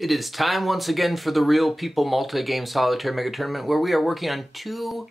It is time once again for the Real People Multi-Game Solitaire Mega Tournament where we are working on two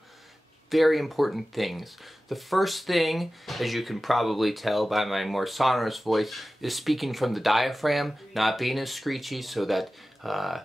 very important things. The first thing, as you can probably tell by my more sonorous voice, is speaking from the diaphragm, not being as screechy so that uh,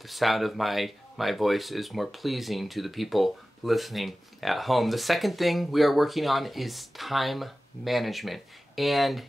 the sound of my, my voice is more pleasing to the people listening at home. The second thing we are working on is time management. And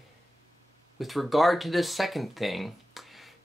with regard to this second thing,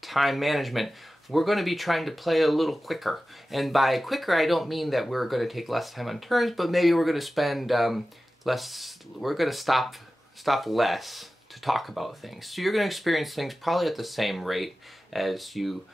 time management, we're going to be trying to play a little quicker. And by quicker, I don't mean that we're going to take less time on turns, but maybe we're going to spend um, less, we're going to stop, stop less to talk about things. So you're going to experience things probably at the same rate as you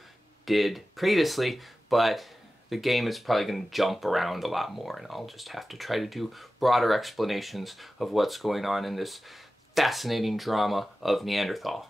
did previously, but the game is probably going to jump around a lot more and I'll just have to try to do broader explanations of what's going on in this fascinating drama of Neanderthal.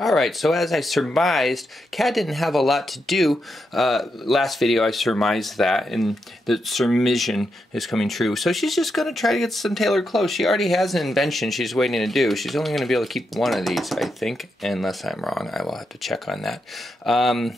Alright, so as I surmised, Kat didn't have a lot to do. Uh, last video I surmised that, and the surmission is coming true. So she's just going to try to get some tailored clothes. She already has an invention she's waiting to do. She's only going to be able to keep one of these, I think, unless I'm wrong. I will have to check on that. Um,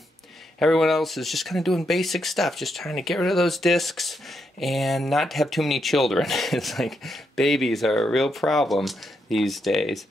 everyone else is just kind of doing basic stuff, just trying to get rid of those discs and not have too many children. it's like babies are a real problem these days.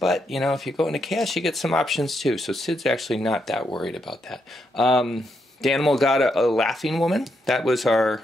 But, you know, if you go into cash, you get some options too. So Sid's actually not that worried about that. Um, Danimal got a, a, laughing woman. That was our,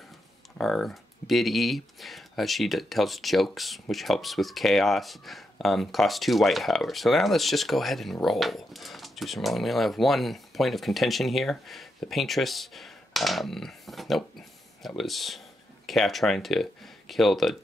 our bid E. Uh, she tells jokes, which helps with chaos. Um, costs two white, however. So now let's just go ahead and roll. Do some rolling. We only have one point of contention here. The paintress. Um, nope. That was Cat trying to kill the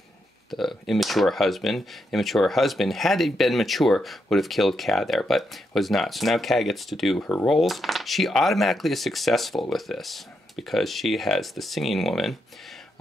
the immature husband. Immature husband, had he been mature, would have killed Kat there, but was not. So now Kat gets to do her roles. She automatically is successful with this because she has the singing woman.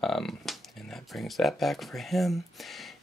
Um, and that brings that back for him.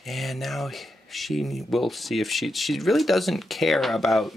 And now she will see if she, she really doesn't care about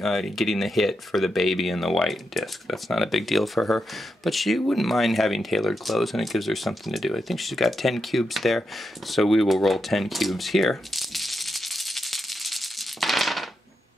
uh, getting the hit for the baby in the white disc. That's not a big deal for her, but she wouldn't mind having tailored clothes and it gives her something to do. I think she's got 10 cubes there, so we will roll 10 cubes here.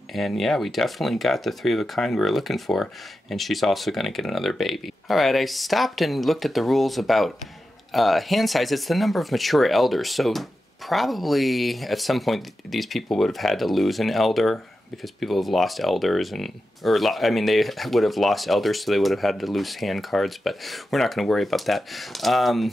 And yeah, we definitely got the three of a kind we were looking for, and she's also going to get another baby. All right, I stopped and looked at the rules about uh, hand size. It's the number of mature elders, so probably at some point these people would have had to lose an elder because people have lost elders and or I mean they would have lost elders so they would have had to lose hand cards but we're not going to worry about that. Um,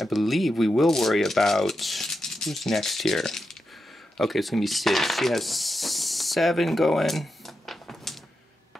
I believe we will worry about who's next here? Okay it's gonna be Sid. She has seven going.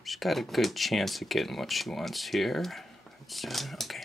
She's got a good chance of getting what she wants here. Seven okay.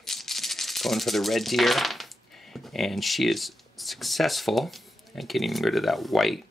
Going for the red deer. And she is successful at getting rid of that white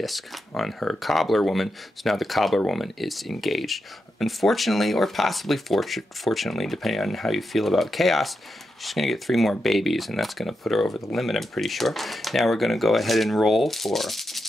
disc on her cobbler woman. So now the cobbler woman is engaged. Unfortunately, or possibly fortunately, depending on how you feel about chaos, she's going to get three more babies, and that's going to put her over the limit, I'm pretty sure. Now we're going to go ahead and roll for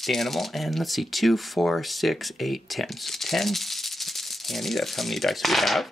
Danimal, and let's see, two, four, six, eight, ten. So ten, handy, that's how many dice we have.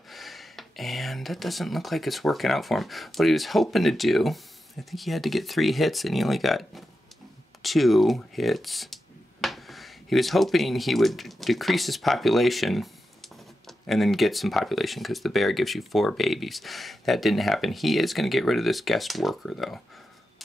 And that doesn't look like it's working out for him. What he was hoping to do, I think he had to get three hits, and he only got two hits. He was hoping he would decrease his population and then get some population because the bear gives you four babies. That didn't happen. He is going to get rid of this guest worker though.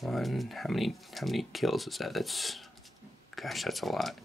One, how many how many kills is that? That's gosh, that's a lot.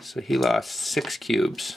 So he lost six cubes.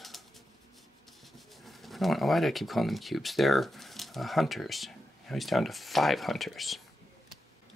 I don't why do I keep calling them cubes? They're uh, hunters. Now he's down to five hunters.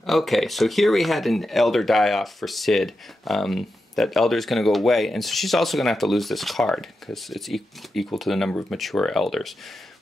Okay, so here we had an elder die off for Sid. Um, that elder is going to go away, and so she's also going to have to lose this card because it's e equal to the number of mature elders.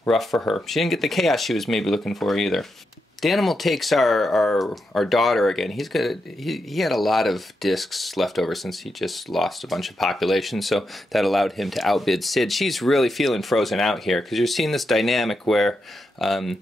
Rough for her. She didn't get the chaos she was maybe looking for either. Danimal takes our, our our daughter again. He's got he, he had a lot of discs left over since he just lost a bunch of population, so that allowed him to outbid Sid. She's really feeling frozen out here because you're seeing this dynamic where um,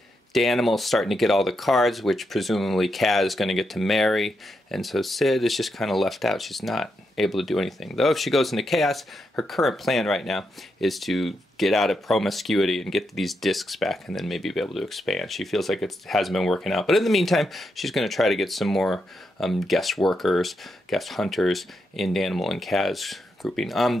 Danimal's starting to get all the cards, which presumably Kaz is going to get to marry, and so Sid is just kind of left out. She's not able to do anything. Though if she goes into chaos, her current plan right now is to get out of promiscuity and get these discs back and then maybe be able to expand. She feels like it hasn't been working out. But in the meantime, she's going to try to get some more um, guest workers, guest hunters in Danimal and Kaz grouping. Um,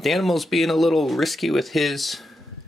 Danimal's being a little risky with his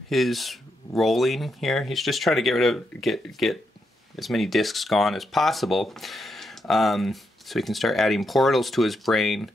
his rolling here. He's just trying to get rid of get get as many discs gone as possible, um, so he can start adding portals to his brain.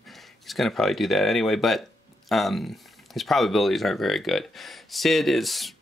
He's going to probably do that anyway, but um, his probabilities aren't very good. Sid is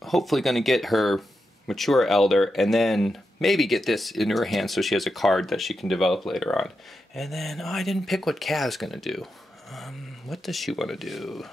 hopefully going to get her mature elder and then maybe get this into her hand so she has a card that she can develop later on. And then, oh, I didn't pick what Kaz going to do. Um, what does she want to do?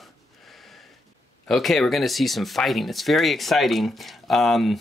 Okay, we're going to see some fighting. It's very exciting. Um,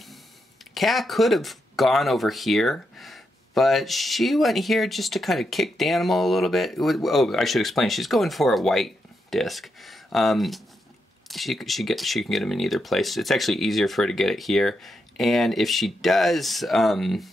Kat could have gone over here, but she went here just to kind of kick Danimal a little bit. Oh, I should explain. She's going for a white disc. Um, she she get she can get them in either place. It's actually easier for her to get it here. And if she does um,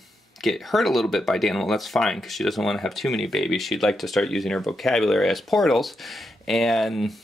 get hurt a little bit by Danimal, that's fine because she doesn't want to have too many babies. She'd like to start using her vocabulary as portals, and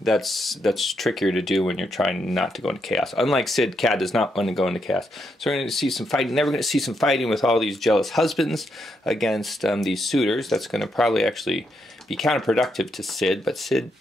that's that's trickier to do when you're trying not to go into chaos. Unlike Sid, Cad does not want to go into chaos. So we're going to see some fighting. We're going to see some fighting with all these jealous husbands against um, these suitors. That's going to probably actually be counterproductive to Sid, but Sid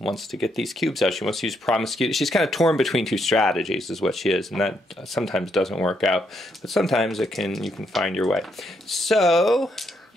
wants to get these cubes out. She wants to use promiscuity. She's kind of torn between two strategies, is what she is, and that sometimes doesn't work out. But sometimes it can. You can find your way. So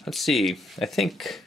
let's see. I think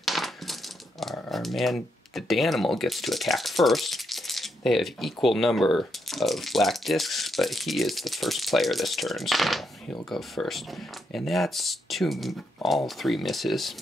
our, our man the Danimal gets to attack first. They have equal number of black discs, but he is the first player this turn, so he'll go first. And that's two, all three misses.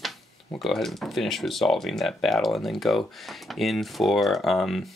We'll go ahead and finish resolving that battle and then go in for um,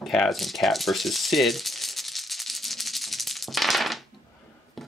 Kaz and Cat versus Sid.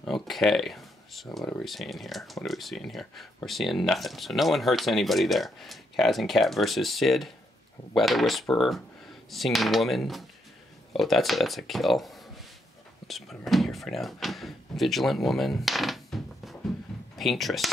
Okay, so what are we seeing here? What are we seeing here? We're seeing nothing. So no one hurts anybody there. Kaz and Cat versus Sid. Weather Whisperer. Singing Woman. Oh, that's a, that's a kill. I'll just put them right here for now. Vigilant Woman. Paintress.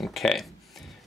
Okay.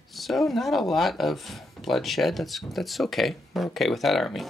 So not a lot of bloodshed. That's that's okay. We're okay with that, aren't we?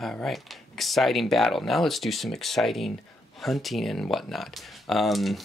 All right. Exciting battle. Now let's do some exciting hunting and whatnot. Um,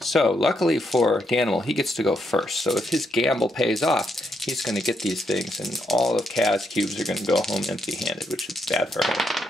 so luckily for Danimal, he gets to go first. So if his gamble pays off, he's going to get these things, and all of Kaz's cubes are going to go home empty-handed, which is bad for him.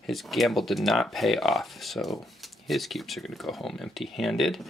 His gamble did not pay off, so his cubes are going to go home empty-handed.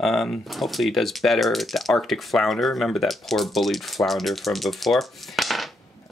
Um, hopefully he does better at the Arctic Flounder. Remember that poor bullied Flounder from before?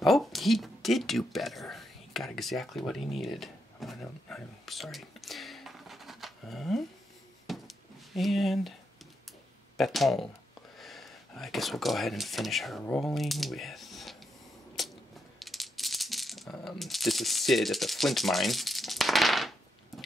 Oh, he did do better. He got exactly what he needed. I don't, I'm sorry. And baton. I guess we'll go ahead and finish her rolling with. Um, this is Sid at the Flint Mine.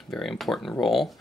Very important roll.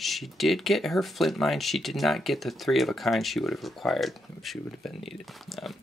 She did get her flint mine. She did not get the three of a kind she would have required, she would have been needed. Um,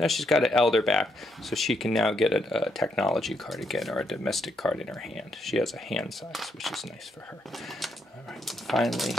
now she's got an elder back, so she can now get a, a, technology card again or a domestic card in her hand. She has a hand size, which is nice for her. All right, finally,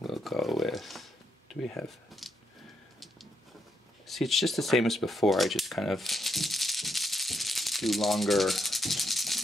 we'll go with, do we have, see it's just the same as before, I just kind of do longer,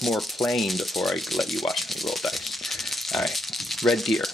more playing before I let you watch me roll dice. All right, red deer,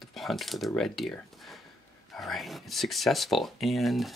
the hunt for the red deer. All right, it's successful, and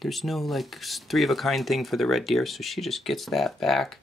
there's no like three of a kind thing for the red deer, so she just gets that back.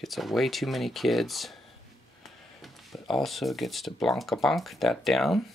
Gets a way too many kids but also gets to Blanca Bonk that down.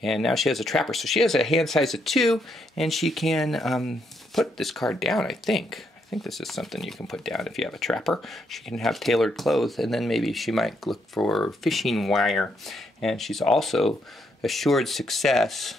And now she has a trapper. So she has a hand size of two, and she can um, put this card down, I think. Think this is something you can put down if you have a trapper. She can have tailored clothes, and then maybe she might look for fishing wire. And she's also assured success,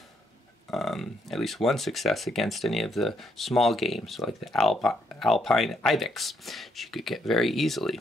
um, at least one success against any of the small games, like the Alpi Alpine Ibex. She could get very easily.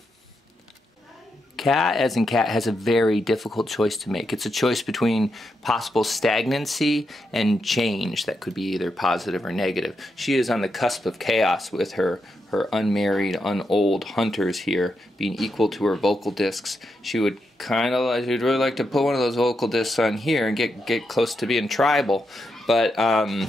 Cat, as in cat, has a very difficult choice to make. It's a choice between possible stagnancy and change that could be either positive or negative. She is on the cusp of chaos with her her unmarried, unold hunters here being equal to her vocal discs. She would kind of, she'd really like to put one of those vocal discs on here and get get close to being tribal, but um,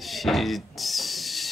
she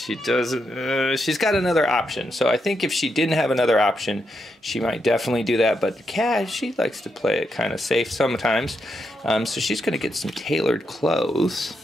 she does. Uh, she's got another option. So I think if she didn't have another option, she might definitely do that. But Cat, she likes to play it kind of safe sometimes. Um, so she's going to get some tailored clothes,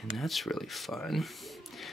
and that's really fun.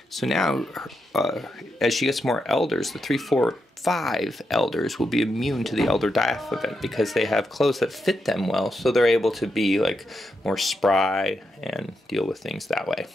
So now, uh, as she gets more elders, the three, four, five elders will be immune to the elder die-off event because they have clothes that fit them well, so they're able to be like more spry and deal with things that way.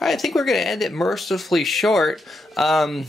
I think we're going to end it mercifully short. Um,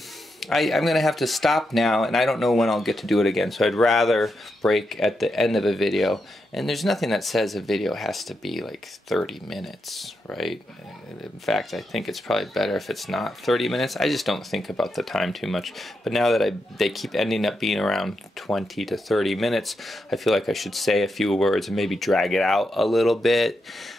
I, am going to have to stop now, and I don't know when I'll get to do it again, so I'd rather break at the end of a video. And there's nothing that says a video has to be like 30 minutes, right? In fact, I think it's probably better if it's not 30 minutes. I just don't think about the time too much. But now that I they keep ending up being around 20 to 30 minutes, I feel like I should say a few words and maybe drag it out a little bit.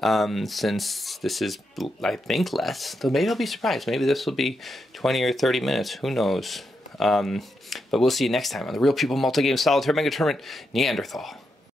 Um, since this is, I think, less. Though maybe I'll be surprised. Maybe this will be 20 or 30 minutes. Who knows? Um, but we'll see you next time on the Real People Multi-Game Solitaire Mega Tournament Neanderthal.